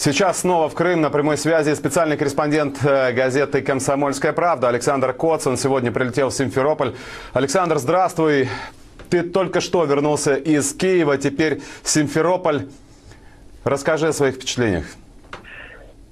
Сейчас снова в Крым на прямой связи специальный корреспондент э, газеты «Комсомольская правда» Александр Коц. Он сегодня прилетел в Симферополь. Александр, здравствуй. Ты только что вернулся из Киева, теперь Симферополь. Расскажи о своих впечатлениях.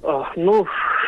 А, Ну,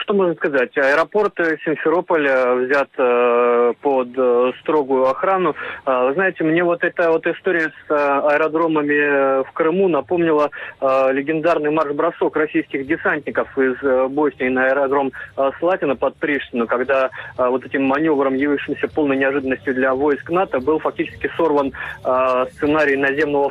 что можно сказать? Аэропорт э, Симферополя взят э, под э, строгую охрану. Вы знаете, мне вот эта вот история с э, аэродромами э, в Крыму напомнила э, легендарный марш-бросок российских десантников из э, Боснии на аэродром э, Слатина под Приштину, когда э, вот этим маневром, явившимся полной неожиданностью для войск НАТО, был фактически сорван э, сценарий наземного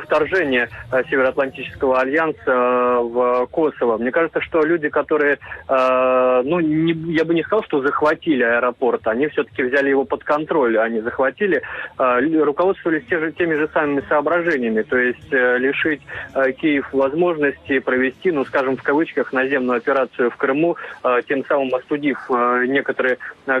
вторжения э, Североатлантического альянса э, в Косово. Мне кажется, что люди, которые э, ну, не, я бы не сказал, что захватили аэропорт, они все-таки взяли его под контроль, они захватили, э, руководствовались те же, теми же самыми соображениями, то есть э, лишить э, Киев возможности провести, ну, скажем, в кавычках, наземную операцию в Крыму, э, тем самым остудив э, некоторые э,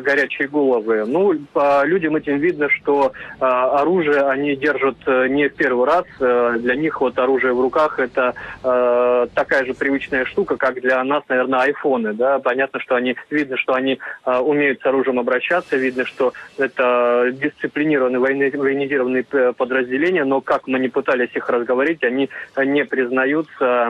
горячие головы. Ну, по людям этим видно, что э, оружие они держат э, не в первый раз, Э, для них вот оружие в руках это э, такая же привычная штука, как для нас, наверное, айфоны, да, понятно, что они, видно, что они э, умеют с оружием обращаться, видно, что это дисциплинированные военно- военизированные п- подразделения, но как мы не пытались их разговорить, они не признаются,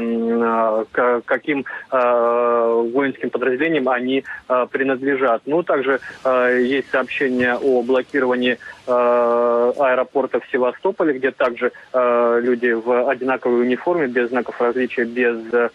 э, каким э, воинским подразделениям они э, принадлежат. Ну, также э, есть сообщение о блокировании э, аэропорта в Севастополе, где также э, люди в одинаковой униформе, без знаков различия, без э,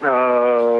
э,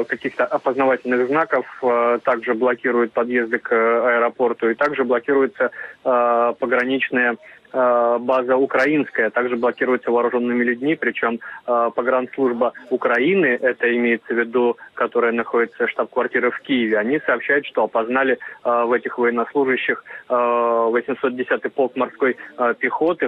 каких-то опознавательных знаков, э, также блокируют подъезды к э, аэропорту и также блокируется э, пограничная э, база украинская, также блокируется вооруженными людьми, причем э, погранслужба Украины, это имеется в виду, которая находится штаб-квартира в Киеве, они сообщают, что опознали э, в этих военнослужащих э, 810-й полк морской э, пехоты,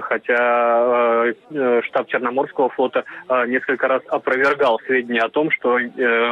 хотя э, э, штаб Черноморского флота э, несколько раз опровергал сведения о том, что э,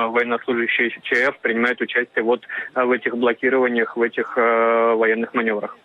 военнослужащие ЧФ принимают участие вот э, в этих блокированиях, в этих э, военных маневрах.